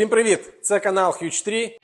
Всім привіт! Це канал Huge 3.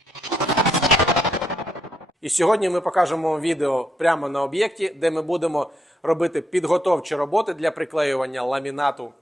І сьогодні ми покажемо вам відео прямо на об'єкті, де ми будемо робити підготовчі роботи для приклеювання ламінату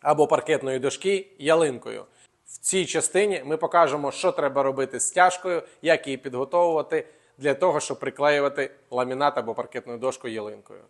або паркетної дошки ялинкою. В цій частині ми покажемо, що треба робити з стяжкою, як її підготовувати для того, щоб приклеювати ламінат або паркетну дошку ялинкою.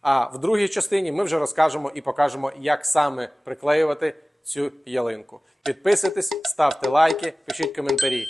А в другій частині ми вже розкажемо і покажемо, як саме приклеювати цю ялинку. Підписуйтесь, ставте лайки, пишіть коментарі.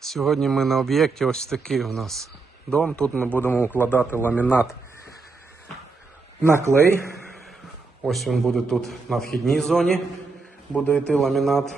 Сьогодні ми на об'єкті ось такий у нас дом. Тут ми будемо укладати ламінат на клей. Ось він буде тут на вхідній зоні. Буде йти ламінат.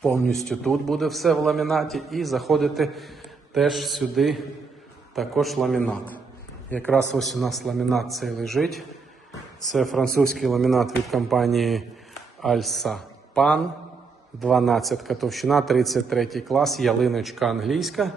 Повністю тут буде все в ламінаті. І заходити теж сюди також ламінат. Якраз ось у нас ламінат цей лежить. Це французький ламінат від компанії Alsa Pan. 12 товщина, 33 клас, ялиночка англійська.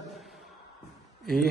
І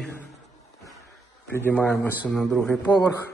підіймаємося на другий поверх.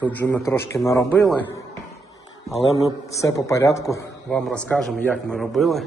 Тут же ми трошки наробили, але ми все по порядку вам розкажемо, як ми робили,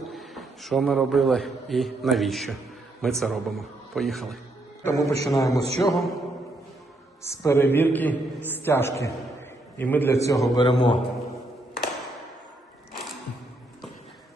що ми робили і навіщо ми це робимо. Поїхали. Тому починаємо з чого? З перевірки стяжки. І ми для цього беремо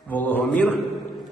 вологомір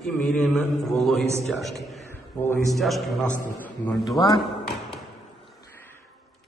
і міряємо вологість стяжки. Вологість стяжки у нас тут 0,2,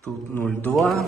тут 0,2.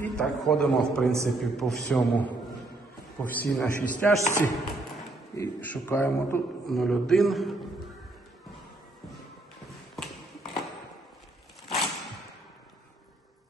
І так ходимо, в принципі, по всьому, по всій нашій стяжці. І шукаємо тут 0,1.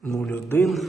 Нуль один.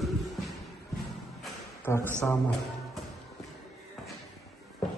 Так само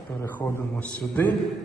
переходимо сюди.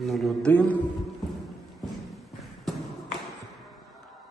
0,1.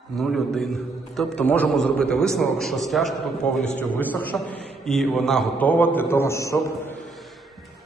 0,1. Тобто можемо зробити висновок, що стяжка тут повністю висохша і вона готова для того, щоб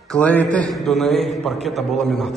клеїти до неї паркет або ламінат.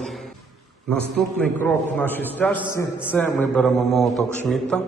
Наступний крок в нашій стяжці це ми беремо молоток Шмітта.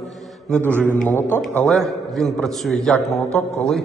Не дуже він молоток, але він працює як молоток, коли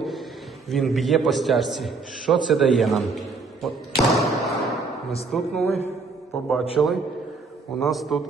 він б'є по стяжці. Що це дає нам? От. Ми стукнули, побачили. У нас тут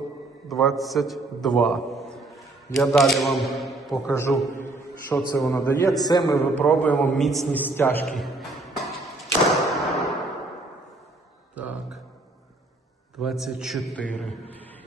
22. Я далі вам покажу, що це воно дає. Це ми випробуємо міцність стяжки. Так. 24.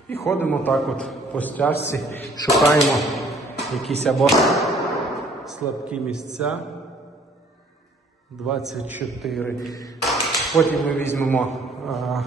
І ходимо так от по стяжці, шукаємо якісь або слабкі місця. 24. Потім ми візьмемо а,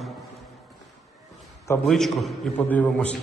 табличку і подивимось,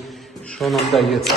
що нам дається.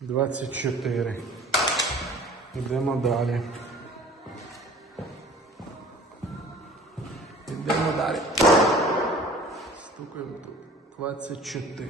24. Йдемо далі. Йдемо далі. Стукаємо тут. 24.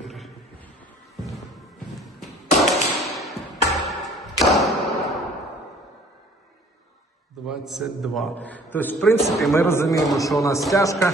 Двадцять два. Тобто, в принципі, ми розуміємо, що у нас стяжка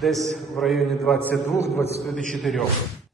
десь в районі 22-24.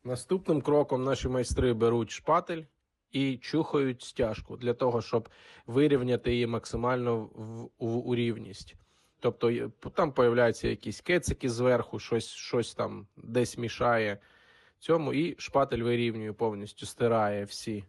Наступним кроком наші майстри беруть шпатель і чухають стяжку для того, щоб вирівняти її максимально в, в, у рівність. Тобто там появляються якісь кецики зверху, щось, щось там десь мішає цьому, і шпатель вирівнює повністю, стирає всі.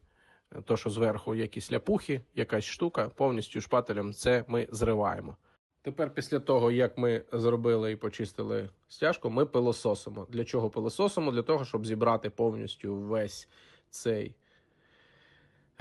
То, що зверху якісь ляпухи, якась штука, повністю шпателем це ми зриваємо. Тепер, після того, як ми зробили і почистили стяжку, ми пилососимо. Для чого пилососимо? Для того, щоб зібрати повністю весь цей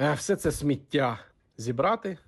е, все це сміття зібрати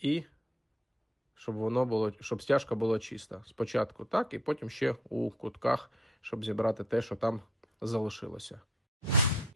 і щоб воно було, щоб стяжка була чиста. Спочатку так, і потім ще у кутках, щоб зібрати те, що там залишилося.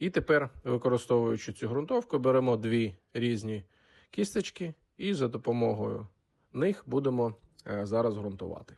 І тепер, використовуючи цю ґрунтовку, беремо дві різні кісточки і за допомогою них будемо е, зараз ґрунтувати.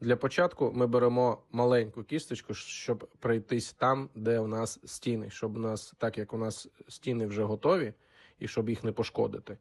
Для початку ми беремо маленьку кісточку, щоб пройтись там, де у нас стіни, щоб у нас, так як у нас стіни вже готові, і щоб їх не пошкодити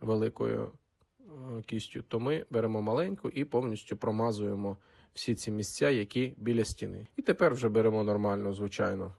великою е, кістю, то ми беремо маленьку і повністю промазуємо всі ці місця, які біля стіни. І тепер вже беремо нормальну, звичайно,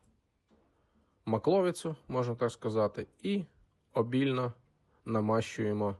макловицю, можна так сказати, і обільно намащуємо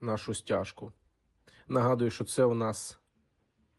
нашу стяжку. Нагадую, що це у нас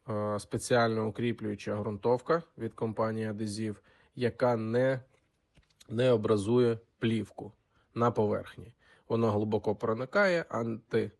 е, спеціально укріплююча ґрунтовка від компанії Адезів, яка не, не образує плівку на поверхні. Вона глибоко проникає, анти,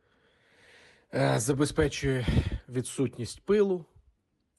е, забезпечує відсутність пилу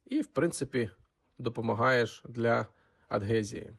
і, в принципі, допомагаєш для адгезії.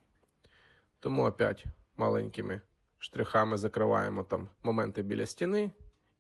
Тому опять маленькими штрихами закриваємо там моменти біля стіни,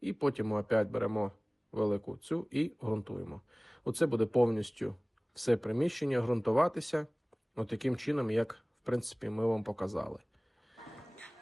і потім ми опять беремо велику цю і ґрунтуємо. Оце буде повністю все приміщення ґрунтуватися, от таким чином, як в принципі ми вам показали.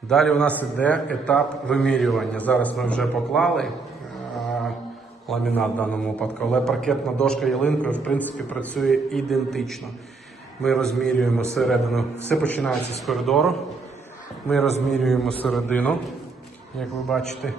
Далі у нас іде етап вимірювання. Зараз ми вже поклали е, ламінат в даному випадку, але паркетна дошка ялинкою в принципі працює ідентично. Ми розмірюємо середину. Все починається з коридору. Ми розмірюємо середину, як ви бачите,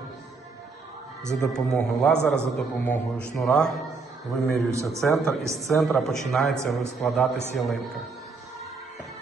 за допомогою лазера, за допомогою шнура. Вимірюється центр, і з центра починається складатись ялинка.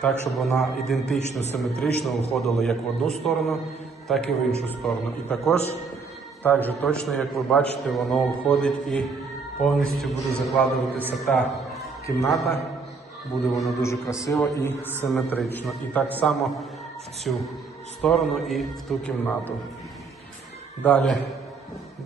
Так, щоб вона ідентично, симетрично виходила як в одну сторону, так і в іншу сторону. І також, так же точно, як ви бачите, воно входить і повністю буде закладуватися та кімната. Буде воно дуже красиво і симетрично. І так само в цю сторону і в ту кімнату. Далі,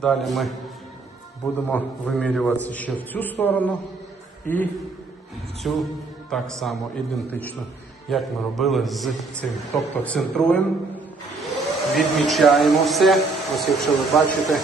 далі ми будемо вимірюватися ще в цю сторону і в цю так само ідентично, як ми робили з цим. Тобто центруємо, відмічаємо все. Ось якщо ви бачите,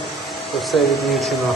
то все відмічено.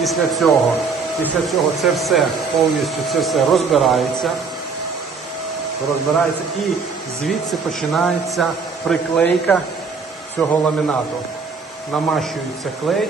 Після цього, після цього це все повністю це все розбирається. Розбирається і звідси починається приклейка цього ламінату. Намащується клей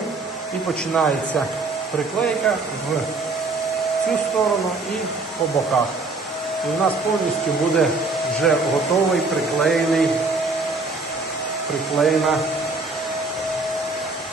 і починається приклейка в цю сторону і по боках. І у нас повністю буде вже готовий приклеєний, приклеєна,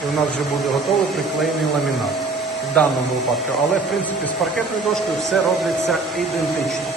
і у нас вже буде готовий приклеєний ламінат в даному випадку. Але в принципі з паркетною дошкою все робиться ідентично.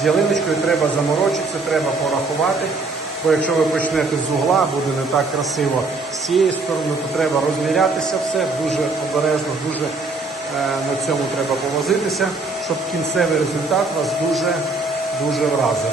З ялиночкою треба заморочитися, треба порахувати. Бо якщо ви почнете з угла, буде не так красиво з цієї сторони, то треба розмірятися все дуже обережно, дуже е, на цьому треба повозитися, щоб кінцевий результат вас дуже дуже вразив.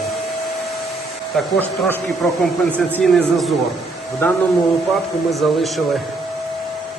Також трошки про компенсаційний зазор. В даному випадку ми залишили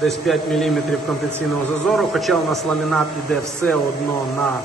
десь 5 мм компенсаційного зазору, хоча у нас ламінат іде все одно на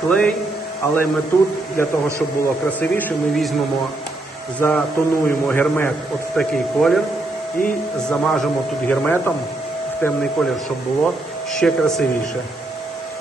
клей, але ми тут, для того, щоб було красивіше, ми візьмемо, затонуємо гермет от в такий колір і замажемо тут герметом в темний колір, щоб було ще красивіше.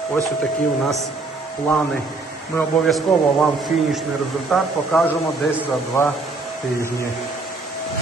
Ось такі у нас плани. Ми обов'язково вам фінішний результат покажемо десь за два тижні.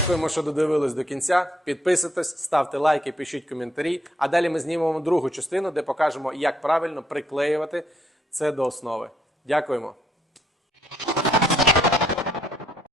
Дякуємо, що додивились до кінця. Підписуйтесь, ставте лайки, пишіть коментарі. А далі ми знімемо другу частину, де покажемо, як правильно приклеювати це до основи. Дякуємо.